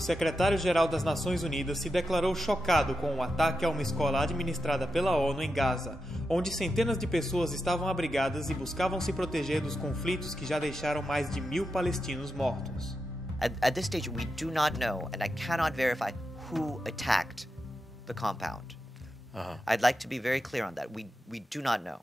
secretário-geral das Nações Unidas se declarou chocado com o ataque a uma escola administrada pela ONU em Gaza, onde centenas de pessoas estavam abrigadas e buscavam se proteger dos conflitos que já deixaram mais de mil palestinos mortos. At, at this stage, we do not know, and I cannot verify who attacked the compound. Uh-huh. I'd like to be very clear on that. We, we do not know.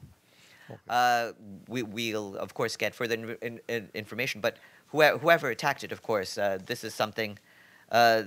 Okay. Uh, we, will, of course, get further in, in, information, but whoever, whoever, attacked it, of course, uh, this is something uh,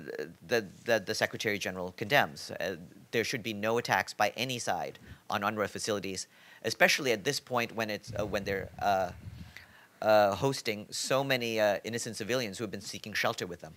that, that the Secretary General condemns. Uh, there should be no attacks by any side on UNRWA facilities, especially at this point when, it's, uh, when they're uh, hosting so many innocent civilians who have been seeking shelter with them.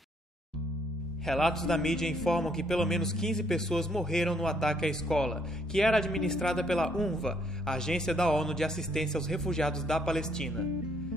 Relatos da mídia informam que pelo menos 15 pessoas morreram no ataque à escola, que era administrada pela UNVA, Agência da ONU de Assistência aos Refugiados da Palestina.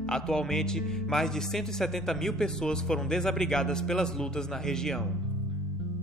Atualmente, mais de 170 mil pessoas foram desabrigadas pelas lutas na região.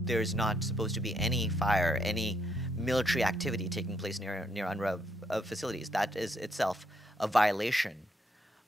There's not supposed to be any fire, any military activity taking place near near UNRWA uh, facilities. That is itself a violation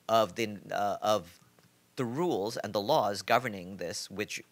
of the uh, of the rules and the laws governing this, which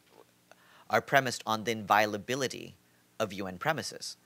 are premised on the inviolability of UN premises.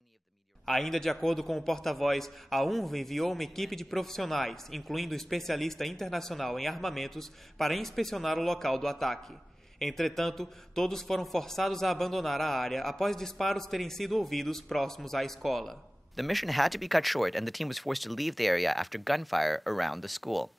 Ainda de acordo com o porta-voz, a UNVA enviou uma equipe de profissionais, incluindo um especialista internacional em armamentos, para inspecionar o local do ataque. Entretanto, todos foram forçados a abandonar a área após disparos terem sido ouvidos próximos à escola. The mission had to be cut short and the team was forced to leave the area after gunfire around the school.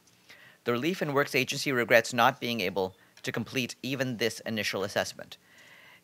The Relief and Works Agency regrets not being able to complete even this initial assessment.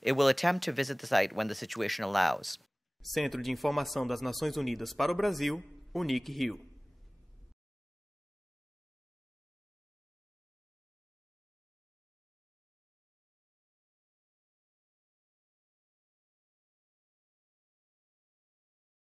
It will attempt to visit the site when the situation allows. Centro de Informação das Nações Unidas para o Brasil, UNIC Rio.